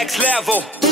next level.